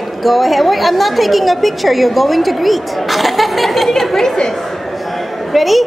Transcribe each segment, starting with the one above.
right, go ahead. Wait, I'm not taking a picture. You're going to greet. you get braces. Ready?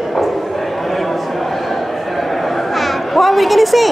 What are we gonna say?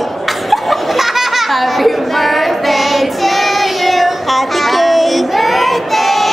Happy birthday to you. Happy Happy birthday,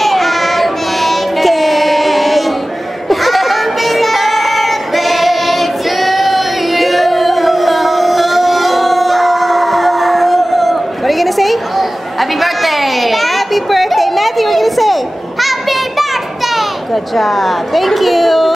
What are you gonna say? Happy birthday. Happy birthday, Matthew. What are you gonna say? Happy birthday. Good job. Thank you.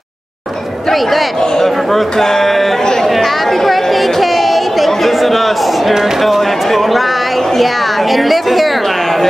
Three. Go ahead. Happy birthday! Happy birthday, Kay. Thank Come you. visit us here in Cali. Right. Yeah. And live here. Yeah,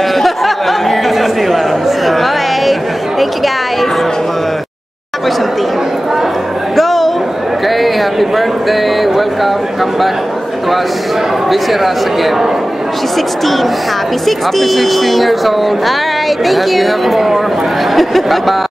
here in Disneyland. So, Bye. Thank you, guys. Birthday. Welcome. Come back to us. Visit us again. She's 16. Happy 16. Happy 16 years old. All right. Thank Have you. you have more. bye bye.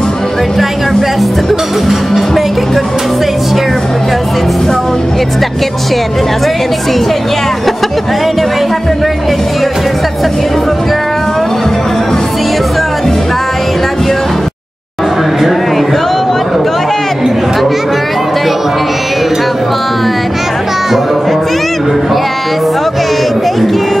That's it. Yes. Okay. Thank you.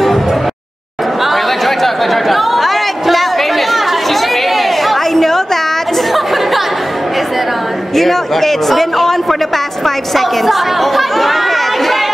Wait, let Joy talk. Let Joy talk. All right. Now, Famous. She's famous. I know that. Is it on? You know, it's been on for the past five seconds. Go ahead.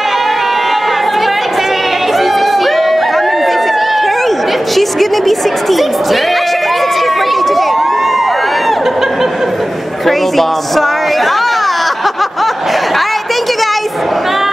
Come and visit Kay. She's gonna be 16. Actually, it's 16th birthday today. Crazy. Sorry. Ah. All right. Thank you, guys. Hi,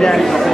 Kat.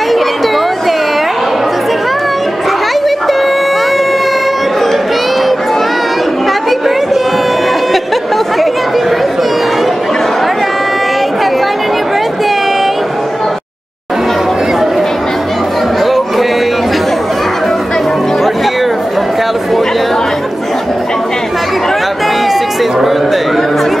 16th birthday. Sweet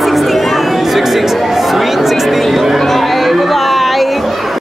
16. 16, sweet 16. Bye. Bye.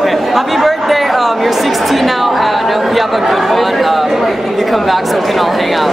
Okay. Happy birthday. Um, you're 16 now, and I hope you have a good one. Um, you come back so we can all hang out.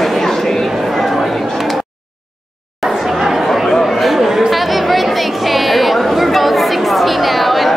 Happy birthday, Kay. We're both 16 now, and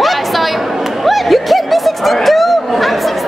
I saw you. What? You can't be 62. I'm 16.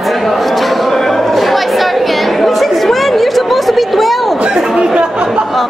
Do I start again? Since when? You're supposed to be 12.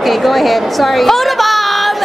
okay, go ahead. Sorry. Photobomb!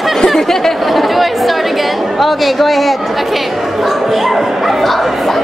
Do I start again? Okay, go ahead. Okay.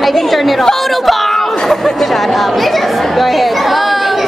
I didn't turn it off. Photobomb! Shut up. Go ahead. Um,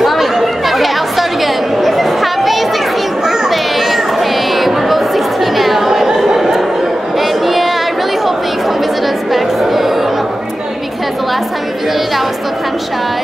okay, I'll start again. Happy 16th birthday, Kay. We're both 16 now. And, and yeah, I really hope that you come visit us back soon. Because the last time you visited, I was still kind of shy.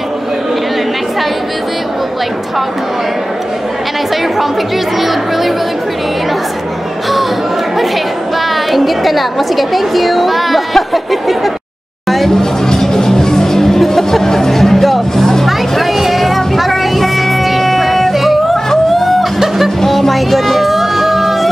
And the next time you visit, we'll like talk more. And I saw your prom pictures and you look really, really pretty. And I was like, oh, Inggit ka lang. O sige, thank you. Bye. Bye. Go. Hi, Kay. Happy birthday. Oh my goodness.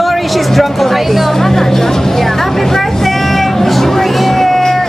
Sorry, she's drunk already. Happy birthday. Wish you were here.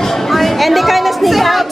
And they kind of sneak out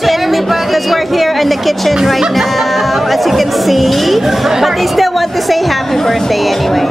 because we're here in the kitchen right now, as you can see. But they still want to say happy birthday anyway.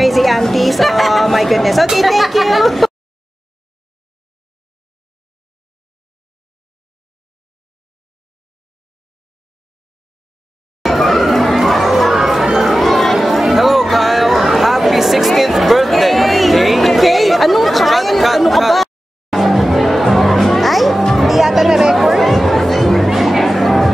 Crazy aunties. Oh my goodness. Okay, thank you.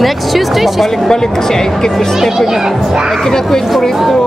Next Tuesday? Pabalik-balik kasi I keep stepping in. I cannot wait for it to...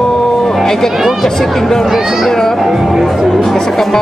I get good just sitting down there siguro. Kasi kama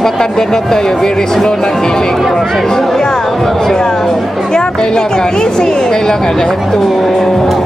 matanda na tayo, very slow na healing process. Yeah. So, Yeah. You have to take kailangan, it easy. kailangan, I have to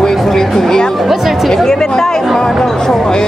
wait for it to heal. What's her Eh, Give it time. Ano, so, I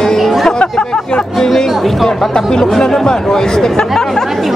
want to make your feeling, matapilok na naman, o I step on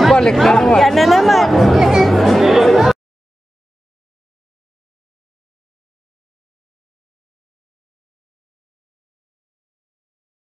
Balik na naman. Yan na naman.